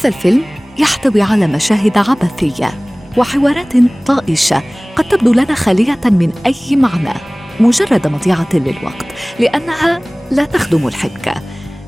هذا الفيلم يحتوي على مشاهد عبثية وحوارات طائشة قد تبدو لنا خالية من أي معنى مجرد مضيعة للوقت لأنها لا تخدم الحبكة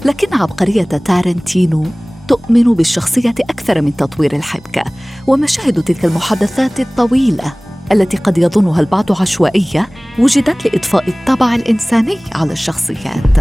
لكن عبقرية تارنتينو تؤمن بالشخصية أكثر من تطوير الحبكة ومشاهد تلك المحادثات الطويلة التي قد يظنها البعض عشوائية وجدت لاضفاء الطابع الإنساني على الشخصيات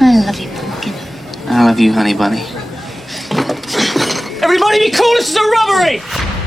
I love you, pumpkin. I love you, honey bunny.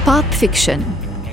باب فيكشن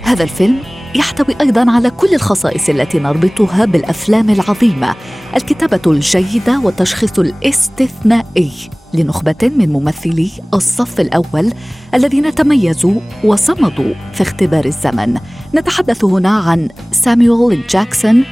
هذا الفيلم يحتوي أيضا على كل الخصائص التي نربطها بالأفلام العظيمة. الكتابة الجيدة والتشخيص الاستثنائي لنخبة من ممثلي الصف الأول الذين تميزوا وصمدوا في اختبار الزمن. نتحدث هنا عن سامويل جاكسون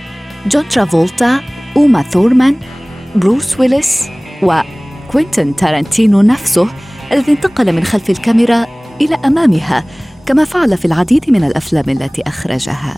جون ترافولتا أوما ثورمان بروس ويلس وكوينتين تارانتينو نفسه الذي انتقل من خلف الكاميرا إلى أمامها كما فعل في العديد من الأفلام التي أخرجها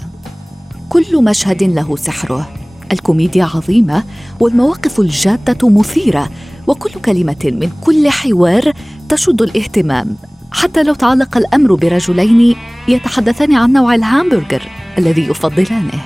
كل مشهد له سحره الكوميديا عظيمة والمواقف الجادة مثيرة وكل كلمة من كل حوار تشد الاهتمام حتى لو تعلق الأمر برجلين يتحدثان عن نوع الهامبرجر الذي يفضلانه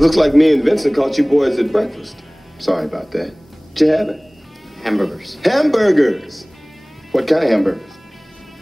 Looks like me and Vincent caught you boys at breakfast. Sorry about that. Did you have it? Hamburgers. Hamburgers! What kind of hamburgers?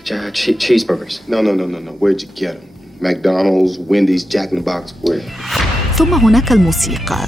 Ch- che- cheeseburgers. No, no, no, no, no. Where'd you get them? McDonald's, Wendy's, Jack in the Box, where? ثم هناك الموسيقى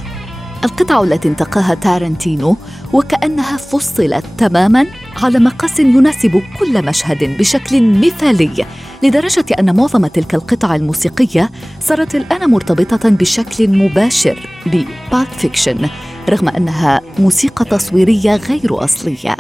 القطع التي انتقاها تارنتينو وكأنها فصلت تماما على مقاس يناسب كل مشهد بشكل مثالي لدرجة أن معظم تلك القطع الموسيقية صارت الآن مرتبطة بشكل مباشر ببالب فيكشن رغم أنها موسيقى تصويرية غير أصلية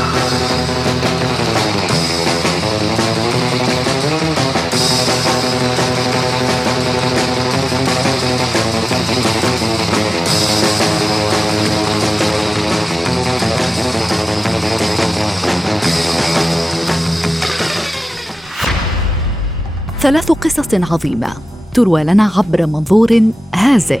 ثلاث قصص عظيمة تروى لنا عبر منظور هازئ.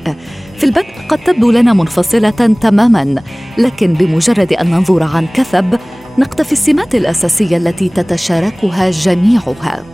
في البدء قد تبدو لنا منفصلة تماما لكن بمجرد أن ننظر عن كثب نقتفي السمات الأساسية التي تتشاركها جميعها.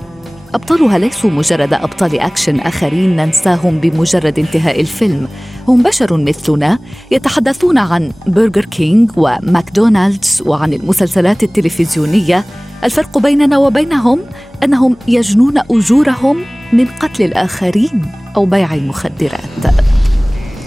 أبطالها ليسوا مجرد أبطال أكشن آخرين ننساهم بمجرد انتهاء الفيلم. هم بشر مثلنا يتحدثون عن برجر كينج وماكدونالدز وعن المسلسلات التلفزيونية. الفرق بيننا وبينهم انهم يجنون اجورهم من قتل الاخرين أو بيع المخدرات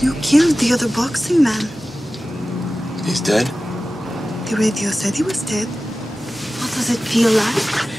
You killed the other boxing man. He's dead? The radio said he was dead. What does it feel like?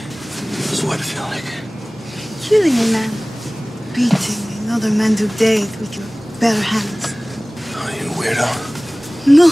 What it feel like? Killing a man. Beating another man to death with your bare hands. Oh, you weirdo. No.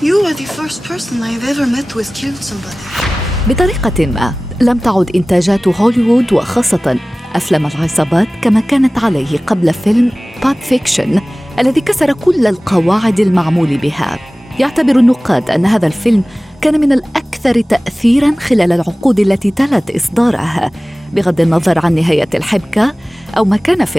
You are the first person I've ever met who has killed somebody. بطريقة ما لم تعد إنتاجات هوليوود وخاصة أفلام العصابات كما كانت عليه قبل فيلم باب فيكشن الذي كسر كل القواعد المعمول بها. يعتبر النقاد أن هذا الفيلم كان من الأكثر تاثيرا خلال العقود التي تلت إصداره بغض النظر عن نهاية الحبكة أو ما كان في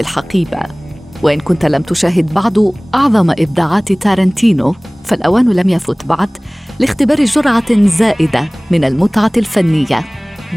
الحقيبة. وإن كنت لم تشاهد بعد أعظم إبداعات تارنتينو فالأوان لم يفت بعد لاختبار جرعة زائدة من المتعة الفنية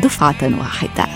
دفعة واحدة.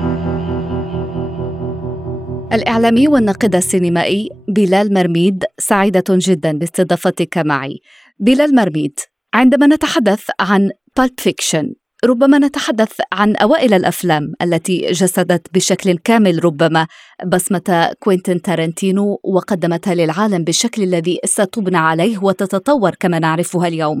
الإعلامي والناقد السينمائي بلال مرميد سعيدة جدا باستضافتك معي. بلال مرميد عندما نتحدث عن بالب فيكشن ربما نتحدث عن أوائل الأفلام التي جسدت بشكل كامل ربما بصمة كوينتين تارنتينو وقدمتها للعالم بالشكل الذي ستبنى عليه وتتطور كما نعرفها اليوم.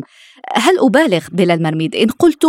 هل أبالغ بلال مرميد؟ إن قلت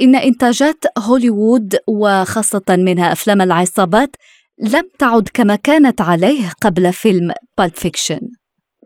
إن إنتاجات هوليوود وخاصة منها أفلام العصابات لم تعد كما كانت عليه قبل فيلم بالب فيكشن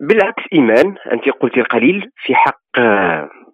بالعكس إيمان أنت قلت القليل. في حق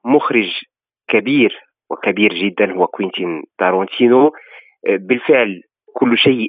مخرج كبير وكبير جدا هو كوينتين تارونتينو. بالفعل كل شيء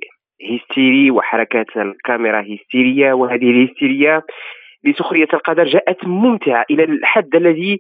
هستيري وحركات الكاميرا هستيرية وهذه الهستيرية لسخرية القدر جاءت ممتعة إلى الحد الذي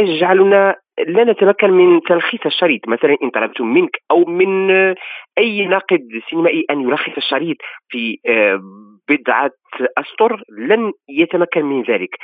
يجعلنا لا نتمكن من تلخيص الشريط. مثلا إن طلبت منك أو من أي ناقد سينمائي أن يلخص الشريط في آه، بضعة أسطر لن يتمكن من ذلك.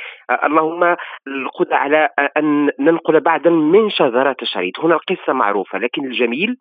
اللهم القدرة على أن ننقل بعضا من شذرات الشريط. هنا القصة معروفة لكن الجميل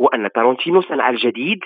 هو أن تارونتينو صنع الجديد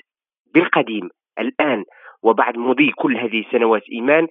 بالقديم. الآن وبعد مضي كل هذه السنوات إيمان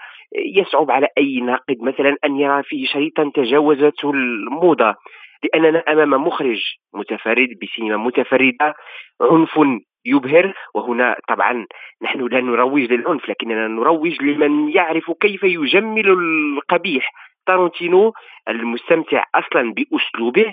يصعب على أي ناقد مثلا أن يرى فيه شريطا تجاوزته الموضة. لأننا أمام مخرج متفرد بسينما متفردة عنف يبهر وهنا طبعا نحن لا نروج للعنف لكننا نروج لمن يعرف كيف يجمل القبيح. تارونتينو المستمتع أصلا بأسلوبه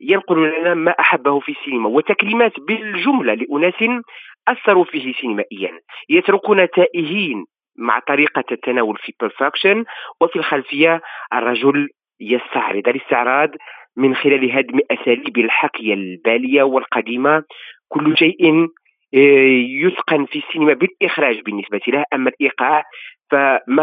ينقل لنا ما أحبه في السينما وتكريمات بالجملة لأناس أثروا فيه سينمائيا. يتركون تائهين مع طريقة التناول في بالب فيكشن وفي الخلفية الرجل يستعرض الاستعراض من خلال هدم أساليب الحكي البالية والقديمة. كل شيء يتقن في السينما بالإخراج بالنسبة له أما الإيقاع فما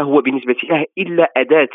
هو بالنسبة له إلا أداة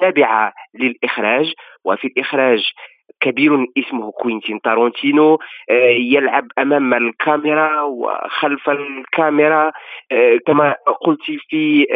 تابعة للإخراج وفي الإخراج كبير اسمه كوينتين تارونتينو آه، يلعب أمام الكاميرا وخلف الكاميرا آه، كما قلت في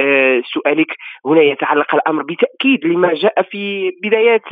سؤالك هنا يتعلق الأمر بتأكيد لما جاء في بدايات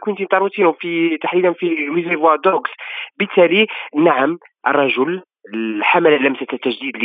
كوينتين تارونتينو في تحديدا في ريزيرفوار دوغز بالتالي نعم الرجل حمل لمسة التجديد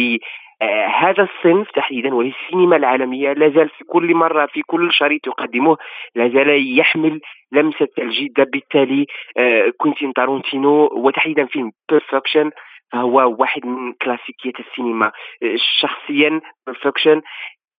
لهذا الصنف تحديدا وهي السينما العالمية لا زال في كل مرة في كل شريط يقدمه لا زال يحمل لمسة الجدة. بالتالي آه، كوينتين تارونتينو وتحديدا فيلم بالب فيكشن فهو واحد من كلاسيكيات السينما. آه، شخصيا بالب فيكشن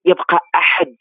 يبقى أحد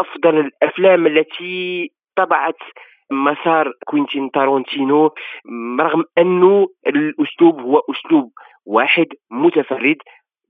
أفضل الأفلام التي طبعت مسار كوينتين تارونتينو رغم أنه الأسلوب هو أسلوب واحد متفرد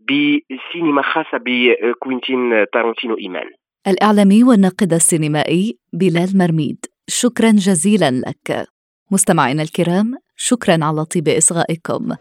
بسينما خاصة بكوينتين تارونتينو إيمان. الإعلامي والناقد السينمائي بلال مرميد شكرا جزيلا لك. مستمعينا الكرام شكرا على طيب إصغائكم.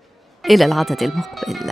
إلى العدد المقبل.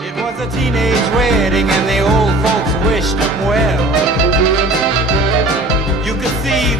It was a teenage wedding and the old folks wished them well.